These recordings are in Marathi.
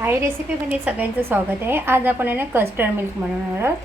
आई रेसिपीमध्ये सगळ्यांचं स्वागत आहे. आज आपण आहे ना कस्टर्ड मिल्क बनवणार आहोत.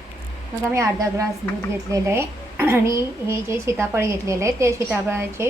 मग आम्ही अर्धा ग्लास दूध घेतलेलं आहे. आणि हे जे सीताफळ घेतलेलं आहे ते सीताफळाचे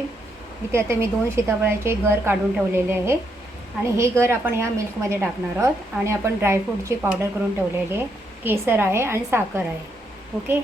इथे आता मी दोन सीताफळाचे घर काढून ठेवलेले आहे. आणि हे घर आपण ह्या मिल्कमध्ये टाकणार आहोत. आणि आपण ड्रायफ्रूटची पावडर करून ठेवलेली आहे. केसर आहे आणि साखर आहे. ओके?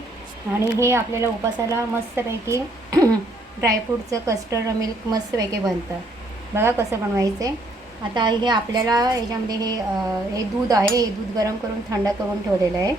आणि हे आपल्याला उपासाला मस्तपैकी ड्रायफ्रूटचं कस्टर्ड मिल्क मस्तपैकी बनतं. बघा कसं बनवायचं आहे. आता हे आपल्याला याच्यामध्ये हे हे दूध आहे हे दूध गरम करून थंड करून ठेवलेलं आहे.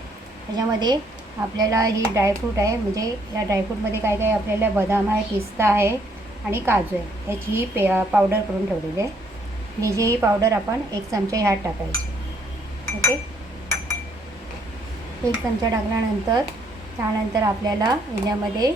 त्याच्यामध्ये आपल्याला ही ड्रायफ्रूट आहे म्हणजे या ड्रायफ्रूटमध्ये काय काय आपल्याला बदाम आहे पिस्ता आहे आणि काजू आहे. याची ही पे पावडर करून ठेवलेली आहे. ही जी ही पावडर आपण एक चमचा ह्यात टाकायची. ओके? एक चमचा टाकल्यानंतर त्यानंतर आपल्याला याच्यामध्ये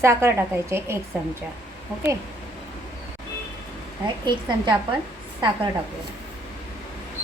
साखर टाकायची आहे एक चमचा. ओके? एक चमचा आपण साखर टाकूया.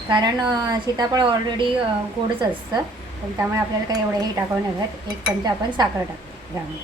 कारण सीताफळ ऑलरेडी गोडच असतं. पण त्यामुळे आपल्याला काही एवढं हे टाकावं नाही लागत. एक चमचा आपण साखर टाकतो त्यामुळे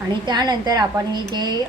आणि त्यानंतर आपण हे जे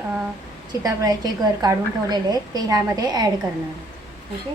सीताफळाचे घर काढून ठेवलेले आहेत ते ह्यामध्ये ॲड करणार ओके?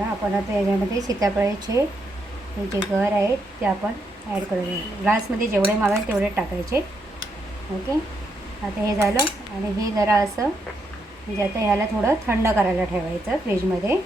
आपण आता याच्यामध्ये सीताफळाचे हे जे घर आहेत ते आपण ॲड करून ग्लासमध्ये जेवढे मावेल तेवढे टाकायचे. ओके? आता हे झालं. आणि हे जरा असं म्हणजे आता ह्याला थोडं थंड करायला ठेवायचं फ्रीजमध्ये.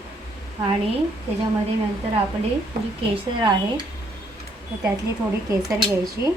आणि त्याच्यामध्ये नंतर आपली जी केसर आहे तर त्यातली थोडी केसर घ्यायची.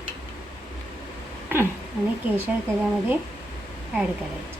आणि केशर त्याच्यामध्ये ॲड करायची.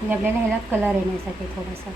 म्हणजे आपल्याला ह्याला कलर येण्यासाठी थोडासा.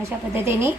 अशा पद्धतीने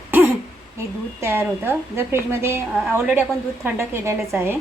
हे दूध तयार होतं. जर फ्रीजमध्ये ऑलरेडी आपण दूध थंड केलेलंच आहे.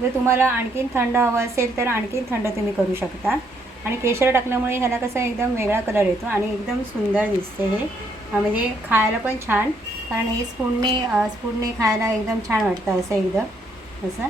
जर तुम्हाला आणखीन थंड हवं असेल तर आणखीन थंड तुम्ही करू शकता. आणि केशर टाकल्यामुळे ह्याला कसं एकदम वेगळा कलर येतो आणि एकदम सुंदर दिसते हे. म्हणजे खायला पण छान कारण हे स्पूनने स्पूनने खायला एकदम छान वाटतं असं एकदम असं.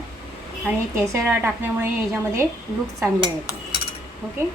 आणि केशर टाकल्यामुळे ह्याच्यामध्ये लुक चांगलं येतो. ओके?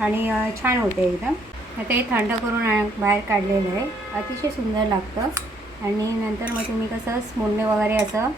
आणि छान होते एकदम. आता हे थंड करून बाहेर काढलेलं आहे. अतिशय सुंदर लागतं. आणि नंतर मग तुम्ही कसं स्पूनने वगैरे असं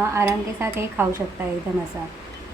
आराम के साथ हे खाऊ शकता एकदम असं.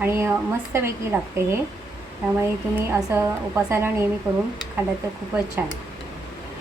आणि मस्तपैकी लागते हे. त्यामुळे तुम्ही असं उपासाला नेहमी करून खाल्लं तर खूपच छान.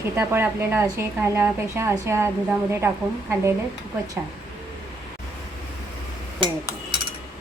सीताफळ आपल्याला असे खाण्यापेक्षा अशा दुधामध्ये टाकून खाल्लेले खूपच छान.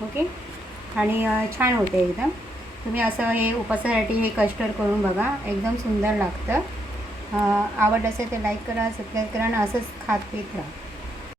ओके? आणि छान होते एकदम. तुम्ही असं हे उपासासाठी हे कस्टर्ड करून बघा. एकदम सुंदर लागतं. आवड असेल तर लाईक करा सबस्क्राईब करा आणि असंच खात पीत राहा.